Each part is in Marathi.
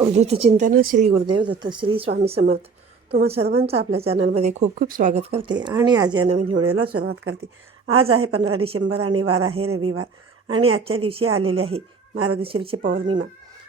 अवधूत चिंतन श्री गुरुदेव दत्त श्री स्वामी समर्थ. तुम्हा सर्वांचं आपल्या चॅनलमध्ये खूप खूप स्वागत करते आणि आज या नवीन व्हिडिओला सुरुवात करते. आज आहे पंधरा डिसेंबर आणि वार आहे रविवार आणि आजच्या दिवशी आलेली आहे मार्गशीर्ष पौर्णिमा.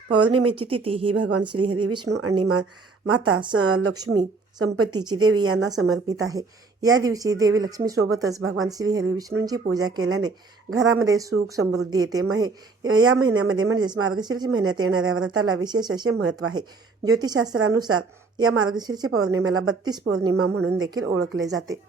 पौर्णिमेची तिथी ही भगवान श्री हरी विष्णू आणि मा माता स लक्ष्मी संपत्तीची देवी यांना समर्पित आहे. या दिवशी देवी लक्ष्मीसोबतच भगवान श्रीहरी विष्णूंची पूजा केल्याने घरामध्ये सुख समृद्धी येते. महे या महिन्यामध्ये म्हणजेच मार्गशीर्ष महिन्यात येणाऱ्या व्रताला विशेष असे महत्त्व आहे. ज्योतिषशास्त्रानुसार या मार्गशीर्ष पौर्णिमेला बत्तीस पौर्णिमा म्हणून देखील ओळखले जाते.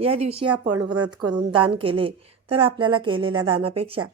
या दिवशी आपण व्रत करून दान केले तर आपल्याला केलेल्या दानापेक्षा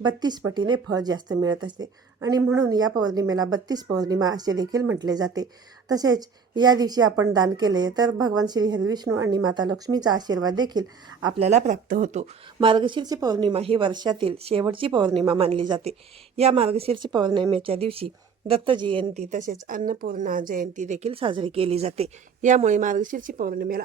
बत्तीस पटीने फळ जास्त मिळत असते. आणि म्हणून या पौर्णिमेला बत्तीस पौर्णिमा असे देखील म्हटले जाते. तसेच या दिवशी आपण दान केले तर भगवान श्री हरिविष्णू आणि माता लक्ष्मीचा आशीर्वाद देखील आपल्याला प्राप्त होतो. मार्गशीर्ष पौर्णिमा ही वर्षातील शेवटची पौर्णिमा मानली जाते. या मार्गशीर्ष पौर्णिमेच्या दिवशी दत्त जयंती तसेच अन्नपूर्णा जयंती देखील साजरी केली जाते. यामुळे मार्गशीर्ष पौर्णिमेला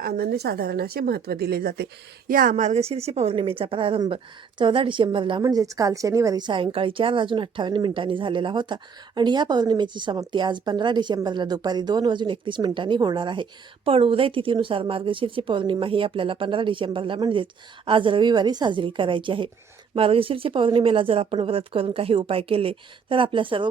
अनन्यसाधारण असे महत्त्व दिले जाते. या मार्गशीर्ष पौर्णिमेचा प्रारंभ चौदा डिसेंबरला म्हणजेच काल शनिवारी सायंकाळी चार वाजून अठ्ठावन्न मिनिटांनी झालेला होता. आणि या पौर्णिमेची समाप्ती आज पंधरा डिसेंबरला दुपारी दोन वाजून एकतीस मिनिटांनी होणार आहे. पण उदय तिथीनुसार मार्गशीर्ष पौर्णिमा ही आपल्याला पंधरा डिसेंबरला म्हणजेच आज रविवारी साजरी करायची आहे. मार्गशीर्ष पौर्णिमेला जर आपण व्रत करून काही उपाय केले तर आपल्या सर्व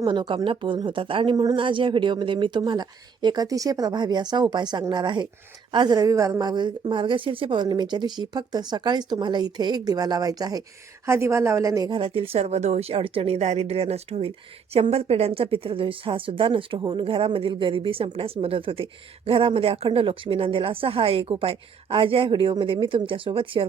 मनोकामना पूर्ण होतात. आणि म्हणून आज या व्हिडिओमध्ये मी तुम्हाला एक अतिशय प्रभावी असा उपाय सांगणार आहे. आज रविवार मार्ग मार्गशीर्ष पौर्णिमेच्या दिवशी फक्त सकाळीच तुम्हाला इथे एक दिवा लावायचा आहे. हा दिवा लावल्याने घरातील सर्व दोष अडचणी दारिद्र्य नष्ट होईल. शंभर पिढ्यांचा पितृदोष हा सुद्धा नष्ट होऊन घरामधील गरिबी संपण्यास मदत होते. घरामध्ये अखंड लक्ष्मी नांदेल असा हा एक उपाय आज या व्हिडिओमध्ये मी तुमच्यासोबत शेअर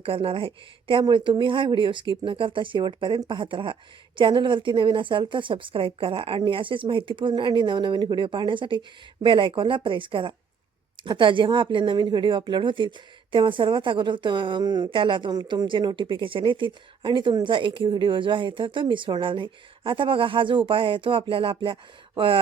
करणार आहे. त्यामुळे तुम्ही हा व्हिडिओ स्किप न करता शेवटपर्यंत पाहत राहा. चॅनलवरती नवीन असाल तर सबस्क्राईब करा आणि असेच माहितीपूर्ण आणि नवनवीन व्हिडिओ पाहण्यासाठी बेल आयकॉनला प्रेस करा. आता जेव्हा आपले नवीन व्हिडिओ अपलोड होतील तेव्हा सर्वात अगोदर तो त्याला तुम तुमचे नोटिफिकेशन येतील आणि तुमचा एक व्हिडिओ जो आहे तर तो मिस होणार नाही. आता बघा हा जो उपाय आहे तो आपल्याला आपल्या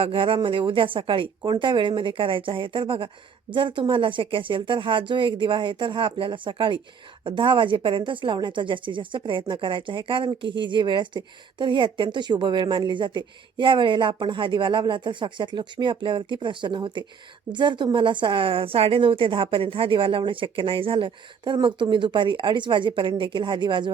घरामध्ये उद्या सकाळी कोणत्या वेळेमध्ये करायचा आहे? तर बघा जर तुम्हाला शक्य असेल तर हा जो एक दिवा आहे तर हा आपल्याला सकाळी दहा वाजेपर्यंतच लावण्याचा जास्तीत जास्त प्रयत्न करायचा आहे. कारण की ही जी वेळ असते तर ही अत्यंत शुभ वेळ मानली जाते. या वेळेला आपण हा दिवा लावला तर साक्षात लक्ष्मी आपल्यावरती प्रसन्न होते. जर तुम्हाला सा साडेनऊ ते दहापर्यंत हा दिवा लावणं शक्य नाही नाही झालं तर मग तुम्ही दुपारी अडीच वाजेपर्यंत देखील हा दिवा जो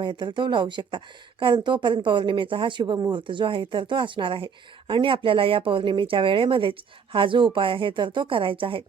आहे तर तो लावू शकता. कारण तोपर्यंत पौर्णिमेचा हा शुभ मुहूर्त जो आहे तर तो असणार आहे. आणि आपल्याला या पौर्णिमेच्या वेळेमध्येच हा जो उपाय आहे तर तो करायचा आहे.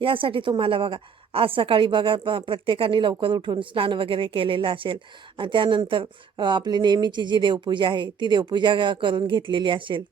यासाठी तुम्हाला बघा आज सकाळी बघा प्रत्येकाने लवकर उठून स्नान वगैरे केलेलं असेल आणि त्यानंतर आपली नेहमीची जी देवपूजा आहे ती देवपूजा करून घेतलेली असेल.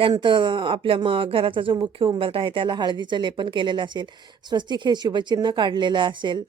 त्यानंतर आपल्या म घराचा जो मुख्य उंबरठा आहे त्याला हळदीचं लेपन केलेलं असेल स्वस्तिक हे शुभचिन्ह काढलेलं असेल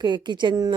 कि किचन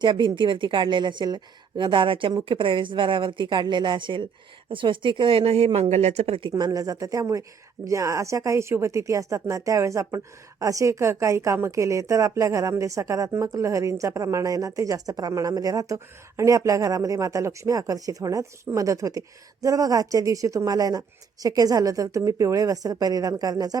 च्या भिंतीवरती काढलेलं असेल दाराच्या मुख्य प्रवेशद्वारावरती काढलेलं असेल स्वस्तिक येणं हे मंगल्याचं प्रतीक मानलं जातं. त्यामुळे ज्या अशा काही शुभतिथी असतात ना त्यावेळेस आपण असे क काही कामं केले तर आपल्या घरामध्ये सकारात्मक लहरींचा प्रमाण आहे ना ते जास्त प्रमाणामध्ये राहतो आणि आपल्या घरामध्ये माता लक्ष्मी आकर्षित होण्यास मदत होते. जर बघा आजच्या दिवशी तुम्हाला आहे ना शक्य झालं तर तुम्ही पिवळे वस्त्र परिधान करण्याचा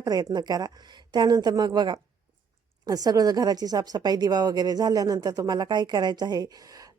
प्रयत्न करा. त्यानंतर मग बघा सगळं घराची साफसफाई दिवा वगैरे झाल्यानंतर तुम्हाला काय करायचं आहे?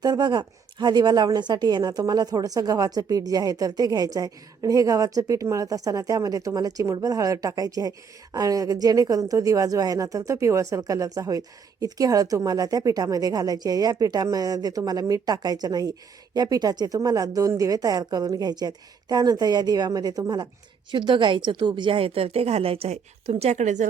तर बघा हा दिवा लावण्यासाठी आहे ना तुम्हाला थोडंसं गव्हाचं पीठ जे आहे तर ते घ्यायचं आहे. आणि हे गव्हाचं पीठ मळत असताना त्यामध्ये तुम्हाला चिमूटभर हळद टाकायची आहे. आणि जेणेकरून तो दिवा जो आहे ना तर तो पिवळसर कलरचा होईल. इतकी हळद तुम्हाला त्या पिठामध्ये घालायची आहे. या पिठामध्ये तुम्हाला मीठ टाकायचं नाही. या पिठाचे तुम्हाला दोन दिवे तयार करून घ्यायचे आहेत. त्यानंतर या दिव्यामध्ये तुम्हाला शुद्ध गाईचं तूप जे आहे तर ते घालायचं आहे. तुमच्याकडे जर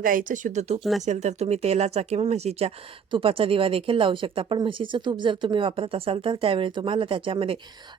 गाईचं शुद्ध तूप नसेल तर तुम्ही तेलाचा किंवा म्हशीच्या तुपाचा दिवा देखील लावू शकता. पण म्हशीचं तूप जर तुम्ही वापरत असाल तर त्यावेळी तुम्हाला त्याच्यामध्ये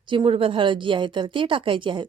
चिमूटभर हळद जी आहे तर ती टाकायची आहे.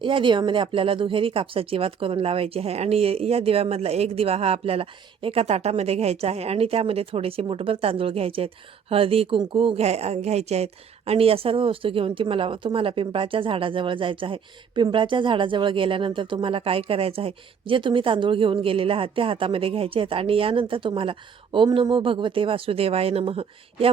या दिव्यामध्ये आपल्याला दुहेरी कापसाची वात करून लावायची आहे आणि या दिव्यामधला एक दिवा हा आपल्याला एका ताटामध्ये घ्यायचा आहे आणि त्यामध्ये थोडेसे मुठभर तांदूळ घ्यायचे आहेत हळदी कुंकू घ्याय घ्यायचे आहेत आणि या सर्व वस्तू घेऊन ती मला तुम्हाला पिंपळाच्या झाडाजवळ जायचं आहे. पिंपळाच्या झाडाजवळ गेल्यानंतर तुम्हाला काय करायचं आहे? जे तुम्ही तांदूळ घेऊन गेलेले आहात ते हातामध्ये घ्यायचे आहेत आणि यानंतर तुम्हाला ओम नमो भगवते वासुदेवाय नमः या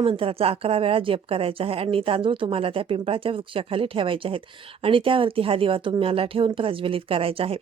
मंत्राचा अकरा वेळा जप करायचा आहे आणि तांदूळ तुम्हाला त्या पिंपळाच्या वृक्षाखाली ठेवायचे आहेत आणि त्यावरती हा दिवा तुम्ही रम्याला ठेवून प्रज्वलित करायचं आहे.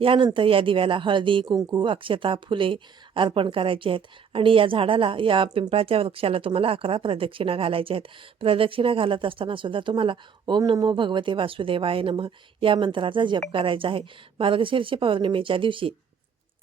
यानंतर या दिव्याला हळदी कुंकू अक्षता फुले अर्पण करायची आहेत. आणि या झाडाला या पिंपळाच्या वृक्षाला तुम्हाला अकरा प्रदक्षिणा घालायच्या आहेत. प्रदक्षिणा घालत असताना सुद्धा तुम्हाला ओम नमो भगवते वासुदेवाय नमः या मंत्राचा जप करायचा आहे. मार्गशीर्ष पौर्णिमेच्या दिवशी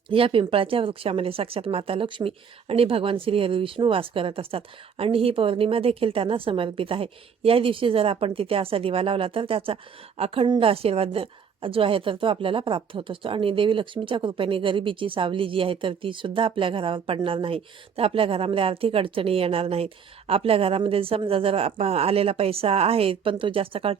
या पिंपळाच्या वृक्षामध्ये साक्षात माता लक्ष्मी आणि भगवान श्री विष्णू वास करत असतात आणि ही पौर्णिमा देखील त्यांना समर्पित आहे. या दिवशी जर आपण तिथे असा दिवा लावला तर त्याचा अखंड आशीर्वाद जो आहे तर तो आपल्याला प्राप्त होत असतो. आणि देवी लक्ष्मीच्या कृपेने गरिबीची सावली जी आहे तर ती सुद्धा आपल्या घरावर पडणार नाही. तर आपल्या घरामध्ये आर्थिक अडचणी येणार नाहीत. आपल्या घरामध्ये समजा जर आप आलेला पैसा आहे पण तो जास्त काळ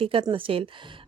टिकत नसेल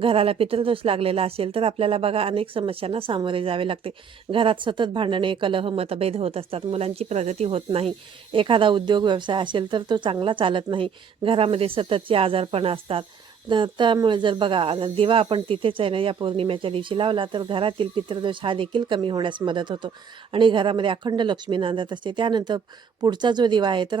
घराला पितृदोष लागलेला असेल तर आपल्याला बघा अनेक समस्यांना सामोरे जावे लागते. घरात सतत भांडणे कलह मतभेद होत असतात. मुलांची प्रगती होत नाही. एखादा उद्योग व्यवसाय असेल तर तो चांगला चालत नाही. घरामध्ये सततचे आजारपण असतात. त्यामुळे जर बघा दिवा आपण तिथेच आहे ना या पौर्णिमेच्या दिवशी लावला तर घरातील पितृदोष हा देखील कमी होण्यास मदत होतो. आणि घरामध्ये अखंड लक्ष्मी नांदत असते. त्यानंतर पुढचा जो दिवा आहे तर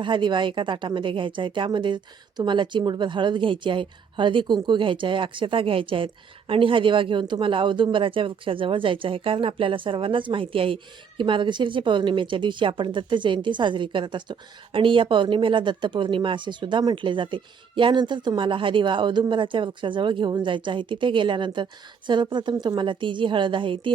हा दिवा एका ताटामध्ये घ्यायचा आहे. त्यामध्ये तुम्हाला चिमुटभर हळद घ्यायची आहे. हळदी कुंकू घ्यायचे आहे. अक्षता घ्यायच्या आहेत. आणि हा दिवा घेऊन तुम्हाला औदुंबराच्या वृक्षाजवळ जायचं आहे. कारण आपल्याला सर्वांनाच माहिती आहे की मार्गशीर्ष पौर्णिमेच्या दिवशी आपण दत्त जयंती साजरी करत असतो. आणि या पौर्णिमेला दत्त पौर्णिमा असे सुद्धा म्हटले जाते. यानंतर तुम्हाला हा दिवा औदुंबराच्या वृक्षाजवळ घेऊन जायचा आहे. तिथे गेल्यानंतर सर्वप्रथम तुम्हाला ती जी हळद आहे ती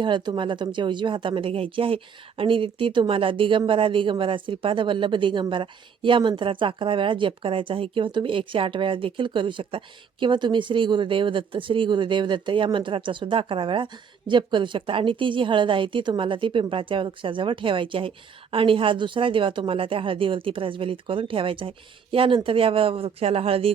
हळद तुम्हाला तुमच्या उजव्या हातामध्ये घ्यायची आहे. आणि ती तुम्हाला दिगंबरा दिगंबरा श्रीपाद वल्लभ दिगंबरा या मंत्राचा अकरा वेळा जप करायचा आहे. किंवा तुम्ही एकशे आठ वेळा देखील करू शकता. किंवा तुम्ही श्री गुरुदेव दत्त श्री गुरुदेव दत्त या मंत्राचा सुद्धा अकरा वेळा जप करू शकता. आणि ती जी हळद आहे ती तुम्हाला ती पिंपळाच्या वृक्षाजवळ ठेवायची आहे. आणि हा दुसरा दिवा तुम्हाला त्या हळदीवरती प्रज्वलित करून ठेवायचा आहे. यानंतर या वृक्षाला हळदी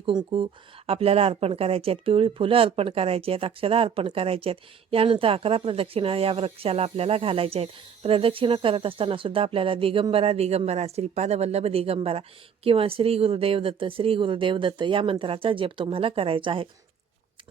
कुंकू आपल्याला अर्पण करायचे आहेत. पिवळी फुलं अर्पण करायची आहेत. अक्षदा अर्पण करायची आहेत. यानंतर अकरा प्रदक्षिणा या वृक्षाला आपल्याला घालायच्या आहेत. प्रदक्षिणा करत असताना सुद्धा आपल्याला दिगंबरा दिगंबरा श्रीपाद वल्लभ दिगंबरा किंवा श्री गुरुदेव दत्त श्री गुरुदेव दत्त या मंत्राचा जप तुम्हाला करायचा आहे.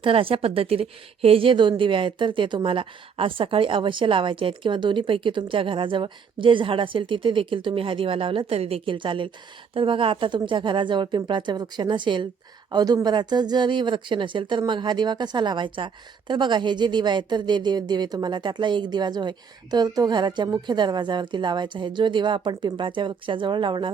तर अशा पद्धतीने हे जे दोन दिवे आहेत तर ते तुम्हाला आज सकाळी अवश्य लावायचे आहेत किंवा दोन्हीपैकी तुमच्या घराजवळ जे झाड असेल तिथे देखील तुम्ही हा दिवा लावला तरी देखील चालेल. तर बघा आता तुमच्या घराजवळ पिंपळाचं वृक्ष नसेल औदुंबराचं जरी वृक्ष नसेल तर मग हा दिवा कसा लावायचा? तर बघा हे जे दिवा आहेत तर ते दे दिवे तुम्हाला त्यातला एक दिवा जो आहे तर तो घराच्या मुख्य दरवाजावरती लावायचा आहे. जो दिवा आपण पिंपळाच्या वृक्षाजवळ लावणार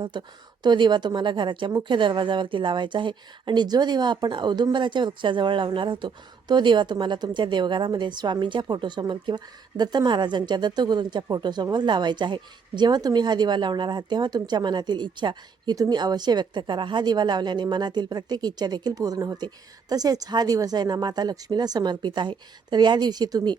होतो तो दिवा तुम्हाला घराच्या मुख्य दरवाजावरती लावायचा आहे. आणि जो दिवा आपण औदुंबराच्या वृक्षाजवळ लावणार होतो तो दिवा तुम्हाला तुमच्या देवघरामध्ये स्वामींच्या फोटोसमोर किंवा दत्त महाराजांच्या दत्तगुरूंच्या फोटोसमोर लावायचा आहे. जेव्हा तुम्ही हा दिवा लावणार आहात तेव्हा तुमच्या मनातील इच्छा ही तुम्ही अवश्य व्यक्त करा. हा दिवा लावल्याने मनातील प्रत्येक इच्छा देखील पूर्ण होते. तसेच हा दिवस आहे ना माता लक्ष्मीला समर्पित आहे. तर या दिवशी तुम्ही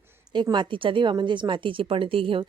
एक मातीचा दिवा म्हणजेच मातीची पणती घेऊन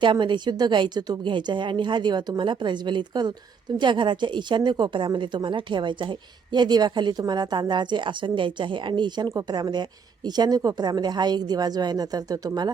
त्यामध्ये शुद्ध गाईचं तूप घ्यायचं आहे आणि हा दिवा तुम्हाला प्रज्वलित करून तुमच्या घराच्या ईशान्य कोपऱ्यामध्ये तुम्हाला ठेवायचा आहे. या दिव्याखाली तुम्हाला तांदळाचे आसन द्यायचे आहे आणि ईशान कोपऱ्यामध्ये ईशान्य कोपऱ्यामध्ये हा एक दिवा जो आहे ना तर तो तुम्हाला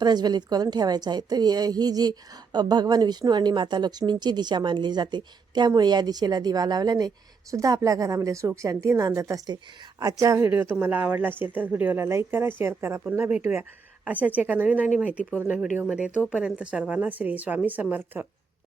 प्रज्वलित करून ठेवायचा आहे. तर ही जी भगवान विष्णू आणि माता लक्ष्मींची दिशा मानली जाते त्यामुळे या दिशेला दिवा लावल्याने सुद्धा आपल्या घरामध्ये सुख शांती नांदत असते. आजचा व्हिडिओ तुम्हाला आवडला असेल तर व्हिडिओला लाईक करा शेअर करा. पुन्हा भेटूया. अशाच एका नवीन आणि माहितीपूर्ण व्हिडिओमध्ये तोपर्यंत सर्वांना श्री स्वामी समर्थ.